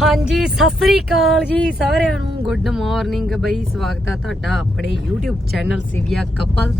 ਹਾਂਜੀ ਸਤਿ ਸ੍ਰੀ ਅਕਾਲ ਜੀ ਸਾਰਿਆਂ ਨੂੰ। ਗੁੱਡ ਮਾਰਨਿੰਗ ਬਈ ਸਵਾਗਤ ਹੈ ਤੁਹਾਡਾ ਆਪਣੇ YouTube ਚੈਨਲ ਸਿਵਿਆ ਕਪਲ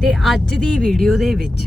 ਤੇ ਅੱਜ ਦੀ ਵੀਡੀਓ ਦੇ ਵਿੱਚ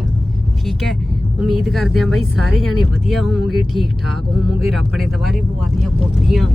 ਠੀਕ ਹੈ? ਉਮੀਦ ਕਰਦੇ ਹਾਂ ਬਈ ਸਾਰੇ ਜਾਣੇ ਵਧੀਆ ਹੋਵੋਗੇ ਠੀਕ ਠਾਕ ਹੋਵੋਗੇ ਰੱਬ ਨੇ ਦੁਬਾਰੇ ਪਵਾਤੀਆਂ ਕੋਠੀਆਂ।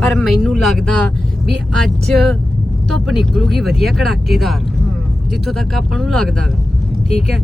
ਪਰ ਮੈਨੂੰ ਲੱਗਦਾ ਵੀ ਅੱਜ ਧੁੱਪ ਨਿਕਲੂਗੀ ਵਧੀਆ ਕੜਾਕੇਦਾਰ ਜਿੱਥੋਂ ਤੱਕ ਆਪਾਂ ਨੂੰ ਲੱਗਦਾ ਠੀਕ ਹੈ?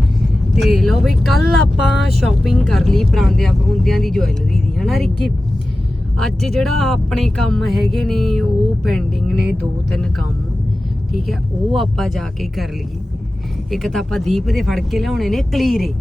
ਤੇ ਲਓ ਬਈ ਕੱਲ ਆਪਾਂ ਸ਼ਾਪਿੰਗ ਕਰ ਲਈ ਪਰਾਂਦਿਆਂ ਪਰੂੰਦਿਆਂ ਦੀ ਜੁਐਲਰੀ ਦੀ ਹਨਾ ਰਿੱਕੀ? ਅੱਜ ਜਿਹੜਾ ਆਪਣੇ ਕੰਮ ਹੈਗੇ ਨੇ ਉਹ ਪੈਂਡਿੰਗ ਨੇ ਦੋ ਤਿੰਨ ਕੰਮ। ਠੀਕ ਹੈ ਉਹ ਆਪਾਂ ਜਾ ਕੇ ਕਰ ਲਈਏ। ਇੱਕ ਤਾਂ ਆਪਾਂ ਦੀਪ ਦੇ ਫੜ ਕੇ ਲਿਆਉਣੇ ਨੇ ਕਲੀਰੇ।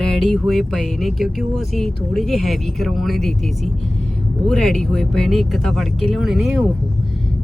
ਰੈਡੀ ਹੋਏ ਪਏ ਨੇ ਕਿਉਂਕਿ ਉਹ ਅਸੀਂ ਥੋੜੇ ਜਿਹੇ ਹੈਵੀ ਕਰਵਾਉਣੇ ਦਿੱਤੇ ਸੀ। ਉਹ ਰੈਡੀ ਹੋਏ ਪਏ ਨੇ ਇੱਕ ਤਾਂ ਫੜ ਕੇ ਲਿਆਉਣੇ ਨੇ ਉਹ।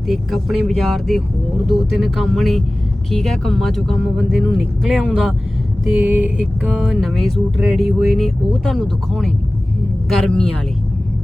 ਤੇ ਇੱਕ ਆਪਣੇ ਬਾਜ਼ਾਰ ਦੇ ਹੋਰ ਦੋ ਤਿੰਨ ਕੰਮ ਨੇ। ਠੀਕ ਹੈ ਕੰਮਾਂ ਚੋਂ ਕੰਮ ਬੰਦੇ ਨੂੰ ਨਿਕਲ ਆਉਂਦਾ। ਤੇ ਇੱਕ ਨਵੇਂ ਸੂਟ ਰੈਡੀ ਹੋਏ ਨੇ ਉਹ ਤੁਹਾਨੂੰ ਦਿਖਾਉਣੇ ਨੇ। ਗਰਮੀ ਵਾਲੇ।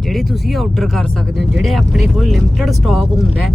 ਜਿਹੜੇ ਤੁਸੀਂ ਆਰਡਰ ਕਰ ਸਕਦੇ ਹੋ, ਜਿਹੜੇ ਆਪਣੇ ਕੋਲ ਲਿਮਟਿਡ ਸਟਾਕ ਹੁੰਦਾ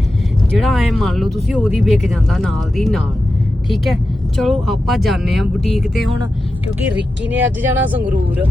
ਜਿਹੜਾ ਐ ਮੰਨ ਲਓ ਤੁਸੀਂ ਉਹਦੀ ਵਿਕ ਜਾਂਦਾ ਨਾਲ ਦੀ ਨਾਲ, ਠੀਕ ਹੈ? ਚਲੋ ਆਪਾਂ ਜਾਣੇ ਆ ਬੁਟੀਕ ਤੇ ਹੁਣ, ਕਿਉਂਕਿ ਰਿੱਕੀ ਨੇ ਅੱਜ ਜਾਣਾ ਸੰਗਰੂਰ,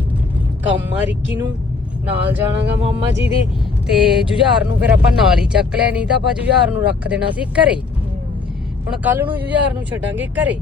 ਕੰਮ ਆ ਰਿੱਕੀ ਨੂੰ, ਨਾਲ ਜਾਣਾਗਾ ਮਾਮਾ ਜੀ ਦੇ, ਤੇ ਜੁਝਾਰ ਨੂੰ ਫਿਰ ਆਪਾਂ ਨਾਲ ਹੀ ਚੱਕ ਲਿਆ, ਨਹੀਂ ਤਾਂ ਆਪਾਂ ਜੁਝਾਰ ਨੂੰ ਰੱਖ ਦੇਣਾ ਸੀ ਘਰੇ। ਹੁਣ ਕੱਲ ਨੂੰ ਜੁਝਾਰ ਨੂੰ ਛੱਡਾਂਗੇ ਘਰੇ,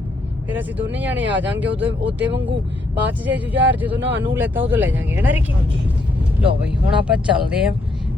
ਫਿਰ ਅਸੀਂ ਦੋਨੇ ਜਾਣੇ ਆ ਜਾਾਂਗੇ ਉਦੋਂ ਉਹਦੇ ਵਾਂਗੂ, ਬਾਅਦ ਚ ਜੇ ਜੁਝਾਰ ਜਦੋਂ ਨਹਾ ਨੂੰ ਲੈਤਾ, ਉਦੋਂ ਲੈ ਜਾਾਂਗੇ ਹੈਨਾ ਰਿੱਕੀ? ਲੋ ਬਈ, ਹੁਣ ਆਪਾਂ ਚੱਲਦੇ ਆਂ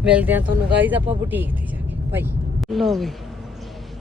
ਮਿਲਦੇ ਆਂ ਤੁਹਾਨੂੰ ਗਾਈਜ਼ ਆਪਾਂ ਬੁਟੀਕ ਤੇ ਜਾ ਕੇ। ਭਾਈ ਲੋ ਬਈ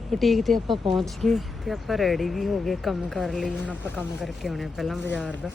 ਬੁਟੀਕ ਤੇ ਆਪਾਂ ਪਹੁੰਚ ਗਏ ਤੇ ਆਪਾਂ ਰੈਡੀ ਵੀ ਹੋ ਗਏ ਕੰਮ ਕਰ ਲਈ। ਹੁਣ ਆਪਾਂ ਕੰਮ ਕਰਕੇ ਆਉਣੇ ਪਹਿਲਾਂ ਬਾਜ਼ਾਰ ਦਾ।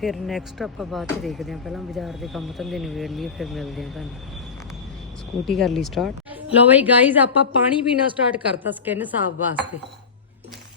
ਫਿਰ ਨੈਕਸਟ ਆਪਾਂ ਬਾਅਦ ਚ ਦੇਖਦੇ ਆਂ ਪਹਿਲਾਂ ਬਾਜ਼ਾਰ ਦੇ ਕੰਮ ਧੰਦੇ ਨਿਬੇੜ ਲਈਏ, ਫਿਰ ਮਿਲਦੇ ਆਂ ਤੁਹਾਨੂੰ। ਸਕੂਟੀ ਕਰ ਲਈ ਸਟਾਰਟ ਲੋ ਬਈ ਗਾਈਜ਼ ਆਪਾਂ ਪਾਣੀ ਪੀਣਾ ਸਟਾਰਟ ਕਰਤਾ ਸਕਿਨ ਸਾਫ਼ ਵਾਸਤੇ।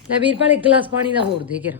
ਲੈ ਵੀਰਪਾਲ ਇੱਕ ਗਲਾਸ ਪਾਣੀ ਦਾ ਹੋਰ ਦੇ ਕੇ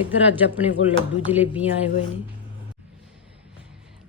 ਇੱਧਰ ਅੱਜ ਆਪਣੇ ਕੋਲ ਲੱਡੂ ਜਲੇਬੀਆਂ ਆਏ ਹੋਏ ਨੇ।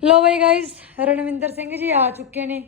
ਲੋ ਬਈ ਗਾਇਸ ਰਣਵਿੰਦਰ ਸਿੰਘ ਜੀ ਆ ਚੁੱਕੇ ਨੇ।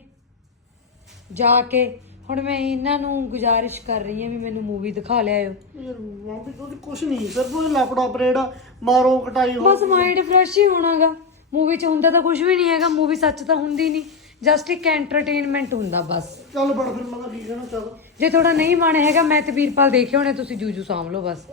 ਜਾ ਕੇ ਹੁਣ ਮੈਂ ਇਹਨਾਂ ਨੂੰ ਗੁਜ਼ਾਰਿਸ਼ ਕਰ ਰਹੀ ਹਾਂ ਵੀ ਮੈਨੂੰ ਮੂਵੀ ਦਿਖਾ ਲਿਆਇਓ ਯਾਰ ਮੰਮੀ ਕੋਈ ਕੁਛ ਨਹੀਂ ਸਿਰਫ ਉਹ ਲੈਪਟਾਪ ਰੇੜਾ ਮਾਰੋ ਕਟਾਈ ਹੋ ਬਸ ਮਾਈਂਡ ਫਰੈਸ਼ ਹੀ ਹੋਣਾਗਾ। ਮੂਵੀ 'ਚ ਹੁੰਦਾ ਤਾਂ ਕੁਝ ਵੀ ਨਹੀਂ ਹੈਗਾ ਮੂਵੀ ਸੱਚ ਤਾਂ ਹੁੰਦੀ ਨਹੀਂ। ਜਸਟ ਇੱਕ ਐਂਟਰਟੇਨਮੈਂਟ ਹੁੰਦਾ ਬਸ। ਚੱਲ ਬੜ ਫਿਰ ਮੈਂ ਕੀ ਕਹਿਣਾ ਚੱਲ। ਜੇ ਥੋੜਾ ਨਹੀਂ ਮਨ ਹੈਗਾ ਮੈਂ ਤੇ ਵੀਰਪਾਲ ਦੇਖੇ ਹੋਣੇ ਤੁਸੀਂ ਜੂਜੂ ਸਾਂਭ ਲਓ ਬਸ।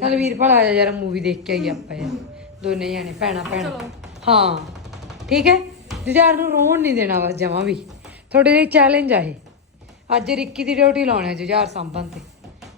ਚੱਲ ਵੀਰਪਾਲ ਆ ਜਾ ਯਾਰ ਮੂਵੀ ਦੇਖ ਕੇ ਆਈ ਆਪਾਂ ਯਾਰ। ਦੋਨੇ ਜਾਣੇ ਭੈਣਾ ਭੈਣਾ। ਹਾਂ। ਠੀਕ ਹੈ? ਜੁਝਾਰ ਨੂੰ ਰੋਣ ਨਹੀਂ ਦੇਣਾ ਬਸ ਜਮਾ ਵੀ। ਤੁਹਾਡੇ ਲਈ ਚੈਲੰਜ ਆ ਇਹ। ਅੱਜ ਰਿੱਕੀ ਦੀ ਡਿਊਟੀ ਲਾਉਣੀ ਹੈ ਜੁਝਾਰ ਸਾਂਭਣ ਤੇ।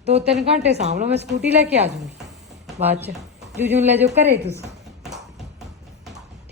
ਦੋ ਤਿੰਨ ਘੰਟੇ ਸਾਂਭ ਲਓ ਮੈਂ ਸਕੂਟੀ ਲੈ ਕੇ ਆ ਜੂੰਗੀ। ਬਾਅਦ ਚ। ਜੂਜੂ ਨੂੰ ਲੈ ਜਾਓ ਘਰੇ ਤੁਸੀਂ।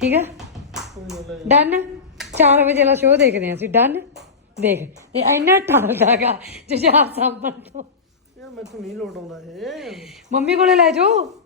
ਠੀਕ ਹੈ? ਡਨ? 4 ਵਜੇ ਵਾਲਾ ਸ਼ੋਅ ਦੇਖਦੇ ਹਾਂ ਅਸੀਂ। ਡਨ? ਦੇਖ। ਇਹ ਇੰਨਾ ਟਾਲਦਾਗਾ ਜੁਝਾਰ ਸਾਂਭਣ ਤੋਂ। ਯਾਰ ਮੈਨੂੰ ਨਹੀਂ ਲੋਟ ਆਉਂਦਾ ਇਹ। ਮੰਮੀ ਕੋਲੇ ਲੈ ਜਾਓ।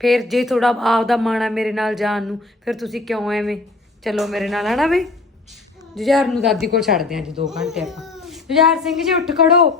ਫਿਰ ਜੇ ਥੋੜਾ ਆਪਦਾ ਆ ਮੇਰੇ ਨਾਲ ਜਾਣ ਨੂੰ, ਫਿਰ ਤੁਸੀਂ ਕਿਉਂ ਐਵੇਂ? ਚਲੋ ਮੇਰੇ ਨਾਲ ਹਨਾ ਵੀ ਜੁਝਾਰ ਨੂੰ ਦਾਦੀ ਕੋਲ ਛੱਡਦੇ ਆਂ ਜੀ 2 ਘੰਟੇ ਆਪਾਂ। ਜੁਝਾਰ ਸਿੰਘ ਜੀ, ਉੱਠ ਖੜੋ।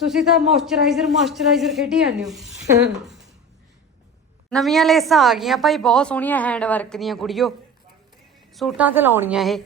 ਤੁਸੀਂ ਤਾਂ ਮੋਇਸਚਰਾਈਜ਼ਰ ਮੋਇਸਚਰਾਈਜ਼ਰ ਖੇਡੀ ਜਾਂਦੇ ਹੋ। ਨਵੀਆਂ ਲੇਸਾਂ ਆ ਗਈਆਂ ਭਾਈ, ਬਹੁਤ ਸੋਹਣੀਆਂ ਹੈਂਡ ਵਰਕ ਦੀਆਂ ਕੁੜੀਓ। ਸੂਟਾਂ ਤੇ ਲਾਉਣੀਆਂ ਇਹ।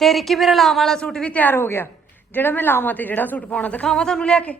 ਤੇ ਰਿੱਕੀ ਮੇਰਾ ਲਾਵਾਂ ਵਾਲਾ ਸੂਟ ਵੀ ਤਿਆਰ ਹੋ ਗਿਆ? ਜਿਹੜਾ ਮੈਂ ਲਾਵਾਂ ਤੇ ਜਿਹੜਾ ਸੂਟ ਪਾਉਣਾ, ਦਿਖਾਵਾਂ ਤੁਹਾਨੂੰ ਲਿਆ ਕੇ?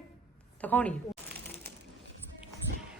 ਦਿਖਾਉਣੀ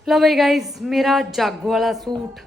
ਲਓ ਬਈ ਗਾਇਸ ਮੇਰਾ ਜਾਗੋ ਵਾਲਾ ਸੂਟ,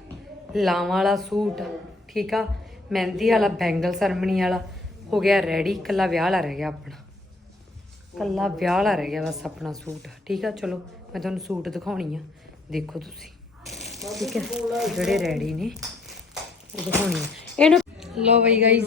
ਲਾਵਾਂ ਵਾਲਾ ਸੂਟ, ਠੀਕ ਆ? ਮਹਿੰਦੀ ਵਾਲਾ, ਬੈਂਗਲ ਸਰਮਣੀ ਵਾਲਾ, ਹੋ ਗਿਆ ਰੈਡੀ ਕੱਲਾ ਵਿਆਹ ਵਾਲਾ ਰਹਿ ਗਿਆ ਆਪਣਾ। ਕੱਲਾ ਵਿਆਹ ਵਾਲਾ ਰਹਿ ਗਿਆ ਬਸ ਆਪਣਾ ਸੂਟ, ਠੀਕ ਆ? ਚਲੋ, ਮੈਂ ਤੁਹਾਨੂੰ ਸੂਟ ਦਿਖਾਉਣੀ ਆ। ਦੇਖੋ ਤੁਸੀਂ, ਠੀਕ ਹੈ ਜਿਹੜੇ ਰੈਡੀ ਨੇ, ਉਹ ਦਿਖਾਉਣੀ ਆ। ਇਹਨੂੰ ਲਓ ਬਈ ਗਾਇਸ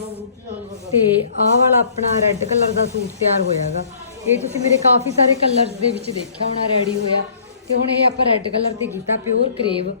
ਤੇ ਆਹ ਵਾਲਾ ਆਪਣਾ ਰੈੱਡ ਕਲਰ ਦਾ ਸੂਟ ਤਿਆਰ ਹੋਇਆਗਾ। ਇਹ ਤੁਸੀਂ ਮੇਰੇ ਕਾਫੀ ਸਾਰੇ ਕਲਰਸ ਦੇ ਵਿੱਚ ਦੇਖਿਆ ਹੋਣਾ ਰੈਡੀ ਹੋਇਆ। ਤੇ ਹੁਣ ਇਹ ਆਪਾਂ ਰੈੱਡ ਕਲਰ ਤੇ ਕੀਤਾ ਪਿਓਰ ਕਰੇਵ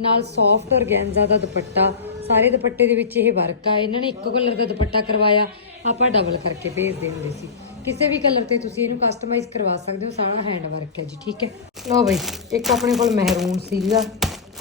ਨਾਲ ਸੌਫਟ ਔਰਗੈਂਜ਼ਾ ਦਾ ਦੁਪੱਟਾ, ਸਾਰੇ ਦੁਪੱਟੇ ਦੇ ਵਿੱਚ ਇਹ ਵਰਕ ਆ। ਇਹਨਾਂ ਨੇ ਇੱਕੋ ਕਲਰ ਦਾ ਦੁਪੱਟਾ ਕਰਵਾਇਆ, ਆਪਾਂ ਡਬਲ ਕਰਕੇ ਭੇਜਦੇ ਹੁੰਦੇ ਸੀ। ਕਿਸੇ ਵੀ ਕਲਰ ਤੇ ਤੁਸੀਂ ਇਹਨੂੰ ਕਸਟਮਾਈਜ਼ ਕਰਵਾ ਸਕਦੇ ਹੋ, ਸਾਰਾ ਹੈਂਡ ਵਰਕ ਹੈ ਜੀ, ਠੀਕ ਹੈ? ਲਓ ਬਈ, ਇੱਕ ਆਪਣੇ ਕੋਲ ਮਹਿਰੂਨ ਸੀਗਾ,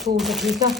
ਸੂਟ, ਠੀਕ ਆ?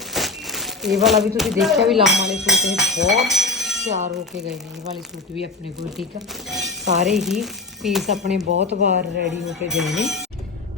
ਇਹ ਵਾਲਾ ਵੀ ਤੁਸੀਂ ਦੇਖਿਆ ਵੀ ਲਾਮ ਵਾਲੇ ਸੂਟ ਇਹ ਬਹੁਤ ਤਿਆਰ ਹੋ ਕੇ ਗਏ ਨੇ, ਇਹ ਵਾਲੇ ਸੂਟ ਵੀ ਆਪਣੇ ਕੋਲ, ਠੀਕ ਆ? ਸਾਰੇ ਹੀ ਪੀਸ ਆਪਣੇ ਬਹੁਤ ਵਾਰ ਰੈਡੀ ਹੋ ਕੇ ਗਏ ਨੇ।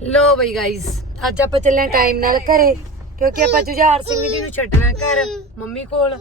ਲੋ ਬਈ ਗਾਇਸ ਅੱਜ ਆਪਾਂ ਚੱਲੇ ਟਾਈਮ ਨਾਲ ਘਰੇ ਕਿਉਂਕਿ ਆਪਾਂ ਜੁਝਾਰ ਸਿੰਘ ਜੀ ਨੂੰ ਛੱਡਣਾ ਘਰ ਮੰਮੀ ਕੋਲ।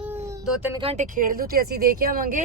ਦੋ ਤਿੰਨ ਘੰਟੇ ਖੇਡ ਲੂ ਤੇ ਅਸੀਂ ਦੇਖ ਆਵਾਂਗੇ।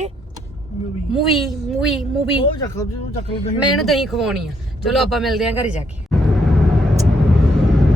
ਮੂਵੀ ਮੂਵੀ ਮੂਵੀ ਮੂਵੀ ਉਹ ਚੱਕ ਲਓ ਜੀ ਉਹ ਚੱਕ ਲਓ ਦਹੀਂ ਮੈਂ ਇਹਨੂੰ ਦਹੀਂ ਖਵਾਉਣੀ ਆ। ਚਲੋ ਆਪਾਂ ਮਿਲਦੇ ਆਂ ਘਰੇ ਜਾ ਕੇ।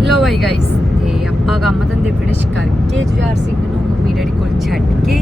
ਲੋ ਬਾਈ ਗਾਇਸ ਤੇ ਆਪਾਂ ਕੰਮ ਧੰਦੇ ਫਿਨਿਸ਼ ਕਰਕੇ ਜੁਝਾਰ ਸਿੰਘ ਨੂੰ ਮੰਮੀ ਡੈਡੀ ਕੋਲ ਛੱਡ ਕੇ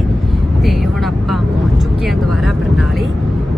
ਤੇ ਹੁਣ ਆਪਾਂ ਪਹੁੰਚ ਚੁੱਕੇ ਆਂ ਦੁਬਾਰਾ ਬਰਨਾਲੇ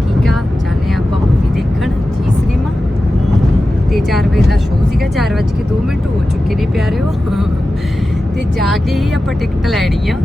ਠੀਕ ਆ? ਜਾਣੇ ਆਪਾਂ ਮੂਵੀ ਦੇਖਣ। ਤੇ 4 ਵਜੇ ਦਾ ਸ਼ੋਅ ਸੀਗਾ 4 ਵਜੇ ਕੇ 2 ਮਿੰਟ ਹੋ ਚੁੱਕੇ ਨੇ ਪਿਆਰਿਓ। ਤੇ ਜਾ ਕੇ ਹੀ ਆਪਾਂ ਟਿਕਟ ਲੈਣੀ ਆ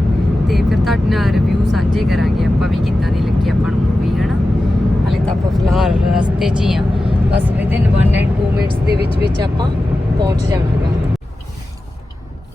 ਤੇ ਫਿਰ ਤੁਹਾਡੇ ਨਾਲ ਰਿਵਿਊ ਸਾਂਝੇ ਕਰਾਂਗੇ, ਆਪਾਂ ਵੀ ਕਿੱਦਾਂ ਦੀ ਲੱਗੀ ਆਪਾਂ ਨੂੰ ਮੂਵੀ ਹਨਾ? ਹਲੇ ਤਾਂ ਆਪਾਂ ਫਿਲਹਾਲ ਰਸਤੇ 'ਚ ਹੀ ਆ। ਬਸ ਵਿਦਿਨ 1 ਐਂਡ 2 ਮਿੰਟਸ ਦੇ ਵਿੱਚ ਵਿੱਚ ਆਪਾਂ ਪਹੁੰਚ ਜਾਣਾਗਾ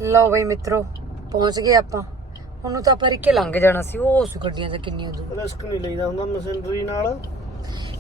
ਲਓ ਬਈ ਮਿੱਤਰੋ, ਪਹੁੰਚ ਗਏ ਆਪਾਂ। ਉਹਨੂੰ ਤਾਂ ਆਪਾਂ ਰਿੱਕੇ ਲੰਘ ਜਾਣਾ ਸੀ, ਉਹ ਉਸ ਗੱਡੀਆਂ ਤੇ ਕਿੰਨੀਆਂ ਦੂਰ। ਰਿਸਕ ਨਹੀਂ ਲਈਦਾ ਹੁੰਦਾ, ਮਸ਼ੀਨਰੀ ਨਾਲ।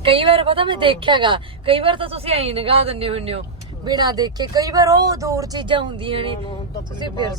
ਕਈ ਵਾਰ ਪਤਾ ਮੈਂ ਦੇਖਿਆਗਾ ਕਈ ਵਾਰ ਤਾਂ ਤੁਸੀਂ ਐਂ ਨਿਗਾਹ ਦਿੰਦੇ ਹੁੰਦੇ ਹੋ ਬਿਨਾ ਦੇਖੇ। ਕਈ ਵਾਰ ਉਹ ਦੂਰ ਚੀਜ਼ਾਂ ਹੁੰਦੀਆਂ ਨੇ ਤੁਸੀਂ ਫਿਰ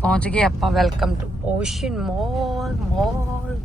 ਪਹੁੰਚ ਗਏ ਆਪਾਂ welcome to Ocean Mall mall.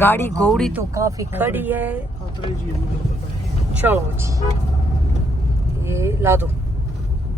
ਗਾੜੀ ਗੋੜੀ ਤੋਂ ਕਾਫੀ ਖੜੀ ਹੈ। ਚਲੋ ਜੀ। ਇਹ ਲਾ ਦੋ।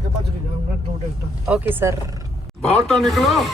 ਕੇ ਭੱਜ ਨਹੀਂ ਜਾਊਂਗਾ ਦੋ ਟਿਕਟਾਂ। Okay sir. ਬਾਹਰ ਤਾਂ ਨਿਕਲੋ।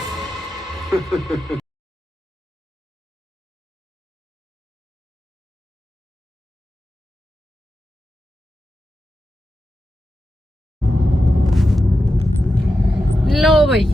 ਲੋ ਬਈ,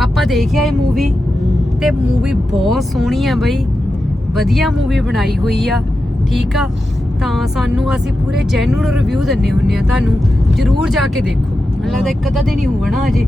ਆਪਾਂ ਦੇਖਿਆ ਇਹ ਮੂਵੀ ਤੇ ਮੂਵੀ ਬਹੁਤ ਸੋਹਣੀ ਆ ਬਈ। ਵਧੀਆ ਮੂਵੀ ਬਣਾਈ ਹੋਈ ਆ, ਠੀਕ ਆ? ਤਾਂ ਸਾਨੂੰ ਅਸੀਂ ਪੂਰੇ ਜੈਨੂਨ ਰਿਵਿਊ ਦਿੰਨੇ ਹੁੰਨੇ ਆ ਤੁਹਾਨੂੰ। ਜਰੂਰ ਜਾ ਕੇ ਦੇਖੋ। ਮੈਨੂੰ ਲੱਗਦਾ ਇੱਕ ਅੱਧਾ ਦਿਨ ਹੀ ਹੋਊਗਾ ਨਾ ਅਜੇ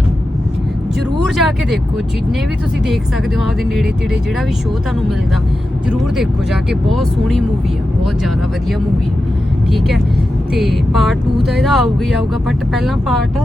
ਜਰੂਰ ਜਾ ਕੇ ਦੇਖੋ ਜਿੰਨੇ ਵੀ ਤੁਸੀਂ ਦੇਖ ਸਕਦੇ ਹੋ ਆਪਦੇ ਨੇੜੇ ਤੇੜੇ ਜਿਹੜਾ ਵੀ ਸ਼ੋਅ ਤੁਹਾਨੂੰ ਮਿਲਦਾ ਜਰੂਰ ਦੇਖੋ ਜਾ ਕੇ। ਬਹੁਤ ਸੋਹਣੀ ਮੂਵੀ ਆ ਬਹੁਤ ਜ਼ਿਆਦਾ ਵਧੀਆ ਮੂਵੀ ਠੀਕ ਹੈ? ਤੇ ਪਾਰਟ 2 ਤਾਂ ਇਹਦਾ ਆਊਗਾ ਹੀ ਆਊਗਾ ਬਟ ਪਹਿਲਾਂ ਪਾਰਟ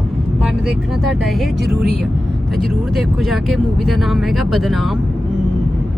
1 ਦੇਖਣਾ ਤੁਹਾਡਾ ਇਹ ਜ਼ਰੂਰੀ ਆ। ਤਾਂ ਜਰੂਰ ਦੇਖੋ ਜਾ ਕੇ ਮੂਵੀ ਦਾ ਨਾਮ ਹੈਗਾ ਬਦਨਾਮ।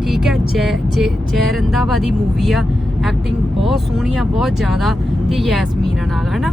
ਠੀਕ ਹੈ? ਜੈ ਜੈ ਰੰਧਾਵਾ ਦੀ ਮੂਵੀ ਆ। ਐਕਟਿੰਗ ਬਹੁਤ ਸੋਹਣੀ ਆ ਬਹੁਤ ਜ਼ਿਆਦਾ। ਤੇ ਯੈਸਮੀਨਾ ਨਾਲ ਹਨਾ?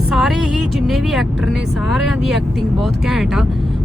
ਸਾਰੇ ਹੀ ਜਿੰਨੇ ਵੀ ਐਕਟਰ ਨੇ ਸਾਰਿਆਂ ਦੀ ਐਕਟਿੰਗ ਬਹੁਤ ਘੈਂਟ ਆ।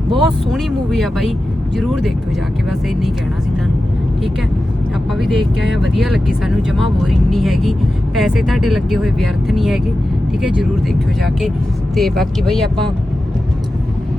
ਬਹੁਤ ਸੋਹਣੀ ਮੂਵੀ ਆ ਬਾਈ ਜਰੂਰ ਦੇਖਿਓ ਜਾ ਕੇ ਬਸ ਇੰਨੀ ਕਹਿਣਾ ਸੀ ਤੁਹਾਨੂੰ ਠੀਕ ਹੈ? ਆਪਾਂ ਵੀ ਦੇਖ ਕੇ ਆਏ ਆ ਵਧੀਆ ਲੱਗੀ ਸਾਨੂੰ ਜਮਾ ਬੋਰਿੰਗ ਨਹੀਂ ਹੈਗੀ ਪੈਸੇ ਤੁਹਾਡੇ ਲੱਗੇ ਹੋਏ ਵਿਅਰਥ ਨਹੀਂ ਹੈਗੇ ਠੀਕ ਹੈ? ਜਰੂਰ ਦੇਖਿਓ ਜਾ ਕੇ ਤੇ ਬਾਕੀ ਬਈ ਆਪਾਂ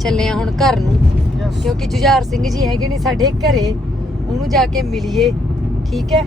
ਚੱਲੇ ਆ ਹੁਣ ਘਰ ਨੂੰ ਕਿਉਂਕਿ ਜੁਝਾਰ ਸਿੰਘ ਜੀ ਹੈਗੇ ਨੇ ਸਾਡੇ ਘਰੇ ਉਹਨੂੰ ਜਾ ਕੇ ਮਿਲੀਏ ਠੀਕ ਹੈ?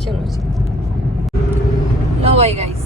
ਚਲੋ ਜੀ। ਲਓ ਬਾਈ ਗਾਇਸ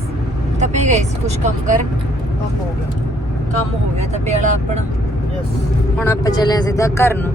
ਤਪੇ ਗਏ ਸੀ ਕੁਝ ਕੰਮ ਕਰਨ। ਆਪ ਹੋ ਗਿਆ। ਕੰਮ ਹੋ ਗਿਆ ਤਪੇ ਵਾਲਾ ਆਪਣਾ। ਚੱਲੇ ਆ ਸਿੱਧਾ ਘਰ ਨੂੰ।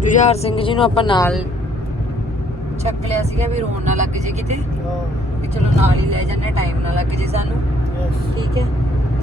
ਜੁਝਾਰ ਸਿੰਘ ਜੀ ਨੂੰ ਆਪਾਂ ਨਾਲ ਚੱਕ ਲਿਆ ਸੀਗਾ ਵੀ ਰੋਣ ਨਾ ਲੱਗ ਜੇ ਕਿਤੇ। ਹਾਂ। ਵੀ ਚਲੋ ਨਾਲ ਹੀ ਲੈ ਜਾਂਦੇ ਟਾਈਮ ਨਾ ਲੱਗ ਜੇ ਸਾਨੂੰ। ਠੀਕ ਹੈ?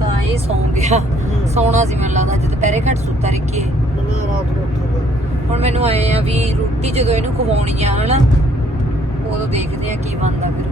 ਤਾਂ ਇਹ ਸੌਂ ਗਿਆ। ਸੌਣਾ ਸੀ ਮੈਨੂੰ ਲੱਗਦਾ ਅੱਜ ਦੁਪਹਿਰੇ ਘੱਟ ਸੁੱਤਾ ਰਿੱਕੀ ਮੈਨੂੰ ਰਾਤ ਨੂੰ ਉੱਠੂਗਾ ਹੁਣ ਮੈਨੂੰ ਆਏ ਆ ਵੀ ਰੋਟੀ ਜਦੋਂ ਇਹਨੂੰ ਖਵਾਉਣੀ ਆ ਹਨਾ ਉਦੋਂ ਦੇਖਦੇ ਆ ਕੀ ਬਣਦਾ ਫਿਰ।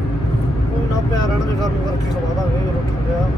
ਉਹ ਨਾ ਪਿਆਰਾਂ ਦੇ ਕੰਮ ਕਰਕੇ ਖਵਾ ਦਾਂਗੇ ਜਦੋਂ ਉੱਠ ਗਿਆ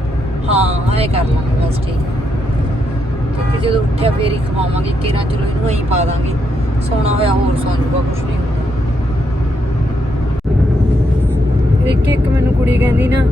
ਹਾਂ ਐ ਕਰ ਲਾਂਗੇ ਬਸ ਠੀਕ ਹੈ। ਕਿਉਂਕਿ ਜਦੋਂ ਉੱਠਿਆ ਫੇਰ ਹੀ ਖਵਾਵਾਂਗੇ ਕੇਰਾ ਚਲੋ ਇਹਨੂੰ ਐਂ ਪਾ ਦਾਂਗੇ। ਸੋਣਾ ਹੋਇਆ ਹੋਰ ਸੌਂ ਜੂਗਾ ਕੁਛ ਨਹੀਂ। ਹੁੰਦਾ ਇੱਕ ਇੱਕ ਮੈਨੂੰ ਕੁੜੀ ਕਹਿੰਦੀ ਨਾ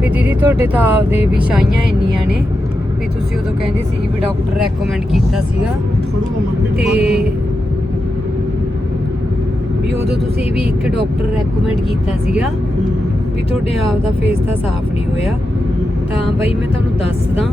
ਵੀ ਦੀਦੀ ਤੁਹਾਡੇ ਤਾਂ ਆਪਦੇ ਵੀ ਛਾਈਆਂ ਇੰਨੀਆਂ ਨੇ ਵੀ ਤੁਸੀਂ ਉਦੋਂ ਕਹਿੰਦੇ ਸੀ ਵੀ ਡਾਕਟਰ ਰეკਮੈਂਡ ਕੀਤਾ ਸੀਗਾ। ਤੇ ਵੀ ਉਦੋਂ ਤੁਸੀਂ ਵੀ ਇੱਕ ਡਾਕਟਰ ਰეკਮੈਂਡ ਕੀਤਾ ਸੀਗਾ ਵੀ ਤੁਹਾਡੇ ਆਪ ਦਾ ਫੇਸ ਤਾਂ ਸਾਫ਼ ਨਹੀਂ ਹੋਇਆ। ਤਾਂ ਬਈ ਮੈਂ ਤੁਹਾਨੂੰ ਦੱਸਦਾ।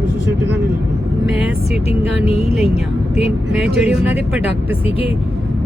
ਤੁਸੀਂ ਸਿੱਟਗਾ ਨਹੀਂ ਮੈਂ ਸਿਟਿੰਗਾਂ ਨਹੀਂ ਲਈਆਂ ਤੇ ਮੈਂ ਜਿਹੜੇ ਉਹਨਾਂ ਦੇ ਪ੍ਰੋਡਕਟ ਸੀਗੇ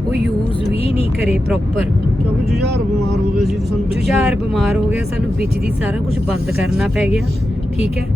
ਉਹ ਯੂਜ਼ ਵੀ ਨਹੀਂ ਕਰੇ ਪ੍ਰੋਪਰ ਕਿਉਂਕਿ ਜੁਝਾਰ ਬਿਮਾਰ ਹੋ ਗਏ ਸੀ ਤੇ ਸਾਨੂੰ ਜੁਝਾਰ ਬਿਮਾਰ ਹੋ ਗਿਆ ਸਾਨੂੰ ਵਿੱਚ ਦੀ ਸਾਰਾ ਕੁਝ ਬੰਦ ਕਰਨਾ ਪੈ ਗਿਆ ਠੀਕ ਹੈ?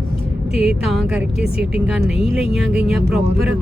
ਤੇ ਤਾਂ ਕਰਕੇ ਸਿਟਿੰਗਾਂ ਨਹੀਂ ਲਈਆਂ ਗਈਆਂ ਪ੍ਰੋਪਰ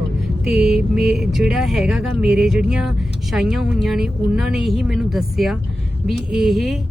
ਤੇ ਮੇ ਜਿਹੜਾ ਹੈਗਾਗਾ ਮੇਰੇ ਜਿਹੜੀਆਂ ਛਾਈਆਂ ਹੋਈਆਂ ਨੇ ਉਹਨਾਂ ਨੇ ਹੀ ਮੈਨੂੰ ਦੱਸਿਆ ਵੀ ਇਹ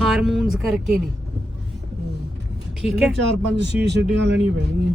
ਹਾਰਮੋਨਸ ਕਰਕੇ ਨੇ। ਠੀਕ ਹੈ? ਚਾਰ ਪੰਜ ਸੀ ਸਿੱਟੀਆਂ ਲੈਣੀਆਂ ਪੈਣਗੀਆਂ।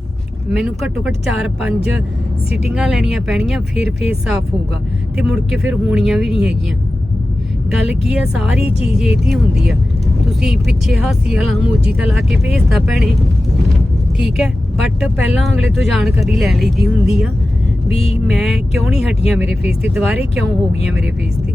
ਮੈਨੂੰ ਘੱਟੋ ਘੱਟ 4-5 ਸਿਟਿੰਗਾਂ ਲੈਣੀਆਂ ਪੈਣੀਆਂ, ਫਿਰ ਫੇਸ ਸਾਫ਼ ਹੋਊਗਾ ਤੇ ਮੁੜ ਕੇ ਫਿਰ ਹੋਣੀਆਂ ਵੀ ਨਹੀਂ ਹੈਗੀਆਂ। ਗੱਲ ਕੀ ਆ, ਸਾਰੀ ਚੀਜ਼ ਇਹਦੀ ਹੁੰਦੀ ਆ। ਤੁਸੀਂ ਪਿੱਛੇ ਹਾਸੀ ਵਾਲਾ ਮੋਜੀ ਤਾਂ ਲਾ ਕੇ ਭੇਜਦਾ ਭੈਣੇ। ਠੀਕ ਹੈ ਬਟ ਪਹਿਲਾਂ ਅਗਲੇ ਤੋਂ ਜਾਣਕਾਰੀ ਲੈ ਲਈਦੀ ਹੁੰਦੀ ਆ ਵੀ ਮੈਂ ਕਿਉਂ ਨਹੀਂ ਹਟੀਆਂ ਮੇਰੇ ਫੇਸ ਤੇ, ਦੁਬਾਰੇ ਕਿਉਂ ਹੋ ਗਈਆਂ ਮੇਰੇ ਫੇਸ ਤੇ?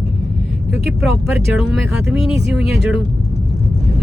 ਕਿਉਂਕਿ ਪ੍ਰੋਪਰ ਜੜੋਂ ਮੈਂ ਖਤਮ ਹੀ ਨਹੀਂ ਸੀ ਹੋਈਆਂ ਜੜੋਂ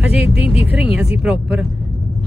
ਹਜੇ ਇਦਾਂ ਹੀ ਦਿਖ ਰਹੀਆਂ ਸੀ ਪ੍ਰੋਪਰ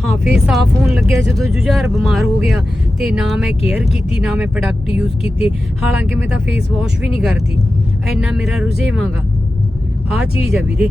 ਹਾਂ ਫੇਸ ਸਾਫ਼ ਹੋਣ ਲੱਗਿਆ ਜਦੋਂ ਜੁਝਾਰ ਬਿਮਾਰ ਹੋ ਗਿਆ ਤੇ ਨਾ ਮੈਂ ਕੇਅਰ ਕੀਤੀ ਨਾ ਮੈਂ ਪ੍ਰੋਡਕਟ ਯੂਜ਼ ਕੀਤੇ। ਹਾਲਾਂਕਿ ਮੈਂ ਤਾਂ ਫੇਸ ਵਾਸ਼ ਵੀ ਨਹੀਂ ਕਰਦੀ। ਐਨਾ ਮੇਰਾ ਰੁਝੇਵਾਂਗਾ ਆ ਚੀਜ਼ ਆ ਵੀਰੇ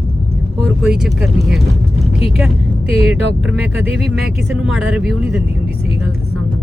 ਹੋਰ ਕੋਈ ਚੱਕਰ ਨਹੀਂ ਹੈਗਾ। ਠੀਕ ਹੈ? ਤੇ ਡਾਕਟਰ ਮੈਂ ਕਦੇ ਵੀ ਮੈਂ ਕਿਸੇ ਨੂੰ ਮਾੜਾ ਰਿਵਿਊ ਨਹੀਂ ਦਿੰਦੀ ਹੁੰਦੀ ਸਹੀ ਗੱਲ ਦੱਸਾਂ ਤਾਂ।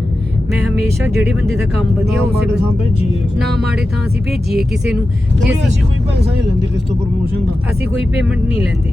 ਮੈਂ ਹਮੇਸ਼ਾ ਜਿਹੜੇ ਬੰਦੇ ਦਾ ਕੰਮ ਵਧੀਆ ਨਾ ਉਸੇ ਭੇਜੀਏ। ਨਾ ਮਾੜੇ ਥਾਂ ਅਸੀਂ ਭੇਜੀਏ ਕਿਸੇ ਨੂੰ। ਜੇ ਅਸੀਂ ਕੋਈ ਪੈਸਾ ਨਹੀਂ ਲੈਂਦੇ ਕਿਸ ਤੋਂ ਪ੍ਰਮੋਸ਼ਨ ਦਾ। ਅਸੀਂ ਕੋਈ ਪੇਮੈਂਟ ਨਹੀਂ ਲੈਂਦੇ।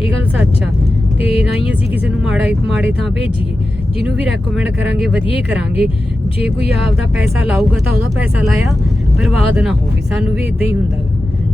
ਇਹ ਗੱਲ ਸੱਚ ਆ। ਤੇ ਨਾ ਹੀ ਅਸੀਂ ਕਿਸੇ ਨੂੰ ਮਾੜਾ ਮਾੜੇ ਥਾਂ ਭੇਜੀਏ। ਜਿਹਨੂੰ ਵੀ ਰეკਮੈਂਡ ਕਰਾਂਗੇ ਵਧੀਆ ਹੀ ਕਰਾਂਗੇ। ਜੇ ਕੋਈ ਆਪ ਦਾ ਪੈਸਾ ਲਾਊਗਾ ਤਾਂ ਉਹਦਾ ਪੈਸਾ ਲਾਇਆ, ਬਰਬਾਦ ਨਾ ਹੋਵੇ। ਸਾਨੂੰ ਵੀ ਇਦਾਂ ਹੀ ਹੁੰਦਾ ਗਾ।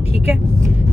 ਠੀਕ ਹੈ?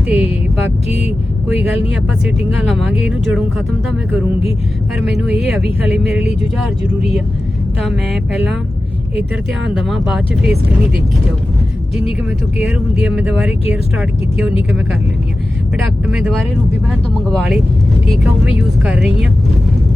ਤੇ ਬਾਕੀ ਕੋਈ ਗੱਲ ਨਹੀਂ, ਆਪਾਂ ਸੈਟਿੰਗਾਂ ਲਵਾਂਗੇ। ਇਹਨੂੰ ਜੜੋਂ ਖਤਮ ਤਾਂ ਮੈਂ ਕਰੂੰਗੀ। ਪਰ ਮੈਨੂੰ ਇਹ ਆ ਵੀ ਹਲੇ ਮੇਰੇ ਲਈ ਜੁਝਾਰ ਜ਼ਰੂਰੀ ਆ। ਤਾਂ ਮੈਂ ਪਹਿਲਾਂ ਇੱਧਰ ਧਿਆਨ ਦਵਾਂ, ਬਾਅਦ ਚ ਫੇਸ ਕਰਨੀ ਦੇਖੀ ਜਾਊ ਜਿੰਨੀ ਕਿ ਤੋਂ ਕੇਅਰ ਹੁੰਦੀ ਆ ਮੈਂ ਦੁਬਾਰੇ ਕੇਅਰ ਸਟਾਰਟ ਕੀਤੀ ਆ ਉਨੀ ਕਿ ਮੈਂ ਕਰ ਲੈਣੀ ਆ। ਪ੍ਰੋਡਕਟ ਮੈਂ ਦੁਬਾਰੇ ਰੂਬੀ ਭੈਣ ਤੋਂ ਮੰਗਵਾ ਲਏ ਠੀਕ ਆ ਉਹ ਮੈਂ ਯੂਜ਼ ਕਰ ਰਹੀ ਆ।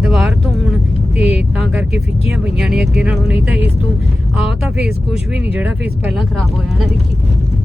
ਦੁਬਾਰ ਤੋਂ ਹੁਣ ਤੇ ਤਾਂ ਕਰਕੇ ਫਿੱਕੀਆਂ ਪਈਆਂ ਨੇ ਅੱਗੇ ਨਾਲੋਂ ਨਹੀਂ ਤਾਂ ਇਸ ਤੋਂ ਆਹ ਤਾਂ ਫੇਸ ਕੁਝ ਵੀ ਨਹੀਂ ਜਿਹੜਾ ਫੇਸ ਪਹਿਲਾਂ ਖਰਾਬ ਹੋਇਆ ਨਾ ਦੇਖੀ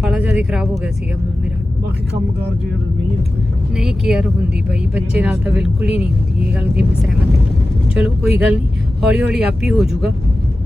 ਬੜਾ ਜ਼ਿਆਦਾ ਖਰਾਬ ਹੋ ਗਿਆ ਸੀਗਾ ਮੂੰਹ ਮੇਰਾ। ਬਾਕੀ ਕੰਮਕਾਰ ਜਿਹੜਾ ਨਹੀਂ ਹੈ ਨਹੀਂ ਕੇਅਰ ਹੁੰਦੀ ਬਈ ਬੱਚੇ ਨਾਲ ਤਾਂ ਬਿਲਕੁਲ ਹੀ ਨਹੀਂ ਹੁੰਦੀ ਇਹ ਗੱਲ ਦੀ ਮੈਂ ਸਹਿਮਤ ਹਾਂ। ਚਲੋ ਕੋਈ ਗੱਲ ਨਹੀਂ ਹੌਲੀ ਹੌਲੀ ਆਪ ਹੀ ਹੋ ਜਾਊਗਾ।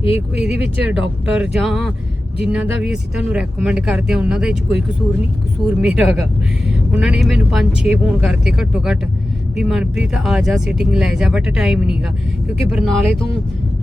ਇਹ ਇਹਦੇ ਵਿੱਚ ਡਾਕਟਰ ਜਾਂ ਜਿਨ੍ਹਾਂ ਦਾ ਵੀ ਅਸੀਂ ਤੁਹਾਨੂੰ ਰეკਮੈਂਡ ਕਰਦੇ ਆ ਉਹਨਾਂ ਦਾ ਇਹ 'ਚ ਕੋਈ ਕਸੂਰ ਨਹੀਂ, ਕਸੂਰ ਮੇਰਾਗਾ ਉਹਨਾਂ ਨੇ ਮੈਨੂੰ 5-6 ਫੋਨ ਕਰਤੇ ਘੱਟੋ ਘੱਟ ਵੀ ਮਨਪ੍ਰੀਤ ਆ ਜਾ ਸਿਟਿੰਗ ਲੈ ਜਾ ਬਟ ਟਾਈਮ ਨਹੀਂਗਾ ਕਿਉਂਕਿ ਬਰਨਾਲੇ ਤੋਂ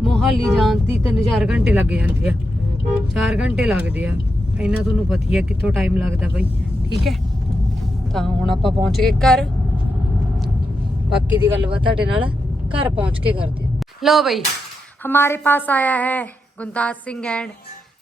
ਮੋਹਾਲੀ ਜਾਣ ਦੀ 3-4 ਘੰਟੇ ਲੱਗ ਜਾਂਦੇ ਆ। 4 ਘੰਟੇ ਲੱਗਦੇ ਆ। ਇਹਨਾਂ ਤੁਹਾਨੂੰ ਪਤਾ ਹੀ ਆ ਕਿੱਥੋਂ ਟਾਈਮ ਲੱਗਦਾ ਬਈ। ਠੀਕ ਹੈ? ਤਾਂ ਹੁਣ ਆਪਾਂ ਪਹੁੰਚ ਗਏ ਘਰ। ਬਾਕੀ ਦੀ ਗੱਲਬਾਤ ਤੁਹਾਡੇ ਨਾਲ ਘਰ ਪਹੁੰਚ ਕੇ ਕਰਦੇ ਹਾਂ ਲੋ ਬਈ, ਹਮਾਰੇ ਪਾਸ ਆਇਆ ਹੈ ਗੁੰਦਾਸ ਸਿੰਘ ਐਂਡ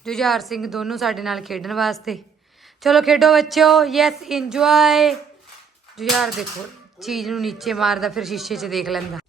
ਜੁਝਾਰ ਸਿੰਘ ਦੋਨੋਂ ਸਾਡੇ ਨਾਲ ਖੇਡਣ ਵਾਸਤੇ। ਚਲੋ ਖੇਡੋ ਬੱਚਿਓ ਯੈਸ ਇੰਜੋਏ ਜੁਝਾਰ ਦੇਖੋ, ਚੀਜ਼ ਨੂੰ ਨੀਚੇ ਮਾਰਦਾ, ਫਿਰ ਸ਼ੀਸ਼ੇ 'ਚ ਦੇਖ ਲੈਂਦਾ।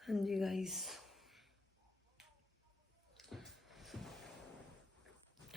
ਹਾਂਜੀ ਗਾਇਸ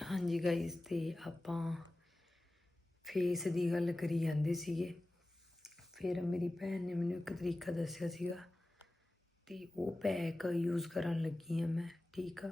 ਹਾਂਜੀ ਗਾਇਸ ਤੇ ਆਪਾਂ ਫੇਸ ਦੀ ਗੱਲ ਕਰੀ ਜਾਂਦੇ ਸੀਗੇ। ਫਿਰ ਮੇਰੀ ਭੈਣ ਨੇ ਮੈਨੂੰ ਇੱਕ ਤਰੀਕਾ ਦੱਸਿਆ ਸੀਗਾ ਤੇ ਉਹ ਪੈਕ ਯੂਜ਼ ਕਰਨ ਲੱਗੀ ਆ ਮੈਂ, ਠੀਕ ਆ?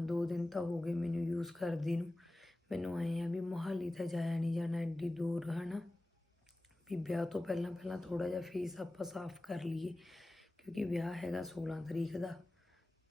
ਦੋ ਦਿਨ ਤਾਂ ਹੋ ਗਏ ਮੈਨੂੰ ਯੂਜ਼ ਕਰਦੀ ਨੂੰ। ਮੈਨੂੰ ਆਏ ਆ ਵੀ ਮੋਹਾਲੀ ਤਾਂ ਜਾਇਆ ਨਹੀਂ ਜਾਣਾ, ਐਡੀ ਦੂਰ, ਹਨਾ? ਵੀ ਵਿਆਹ ਤੋਂ ਪਹਿਲਾਂ ਪਹਿਲਾਂ ਥੋੜਾ ਜਿਹਾ ਫੇਸ ਆਪਾਂ ਸਾਫ਼ ਕਰ ਲਈਏ, ਕਿਉਂਕਿ ਵਿਆਹ ਹੈਗਾ 16 ਤਰੀਕ ਦਾ।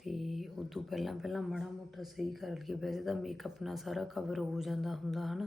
ਅਤੇ ਉਦੋਂ ਪਹਿਲਾਂ ਪਹਿਲਾਂ ਮਾੜਾ ਮੋਟਾ ਸਹੀ ਕਰ ਲਈਏ। ਵੈਸੇ ਤਾਂ ਮੇਕਅਪ ਨਾਲ ਸਾਰਾ ਕਵਰ ਹੋ ਜਾਂਦਾ ਹੁੰਦਾ ਹੈ ਨਾ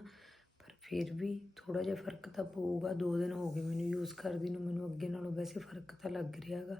ਪਰ ਫਿਰ ਵੀ ਥੋੜ੍ਹਾ ਜਿਹਾ ਫ਼ਰਕ ਤਾਂ ਪਊਗਾ। ਦੋ ਦਿਨ ਹੋ ਗਏ ਮੈਨੂੰ ਯੂਜ਼ ਕਰਦੀ ਨੂੰ, ਮੈਨੂੰ ਅੱਗੇ ਨਾਲੋਂ ਵੈਸੇ ਫ਼ਰਕ ਤਾਂ ਲੱਗ ਰਿਹਾ ਗਾ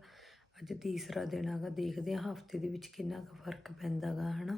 ਅੱਜ ਤੀਸਰਾ ਦਿਨ ਹੈਗਾ, ਦੇਖਦੇ ਹਾਂ ਹਫ਼ਤੇ ਦੇ ਵਿੱਚ ਕਿੰਨਾ ਕੁ ਫ਼ਰਕ ਪੈਂਦਾ ਗਾ ਹੈ ਨਾ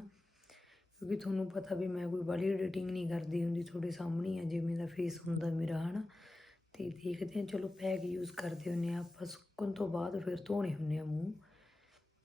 ਕਿਉਂਕਿ ਤੁਹਾਨੂੰ ਪਤਾ ਵੀ ਮੈਂ ਕੋਈ ਬਾਲੀ ਐਡੀਟਿੰਗ ਨਹੀਂ ਕਰਦੀ ਹੁੰਦੀ, ਤੁਹਾਡੇ ਸਾਹਮਣੇ ਆ ਜਿਵੇਂ ਦਾ ਫੇਸ ਹੁੰਦਾ ਮੇਰਾ ਹੈ ਨਾ ਅਤੇ ਦੇਖਦੇ ਹਾਂ, ਚਲੋ ਪੈਕ ਯੂਜ਼ ਕਰਦੇ ਹੁੰਨੇ ਆ ਆਪਾਂ, ਸੁੱਕਣ ਤੋਂ ਬਾਅਦ ਫਿਰ ਧੋਣੇ ਹੁੰਨੇ ਆ ਮੂੰਹ।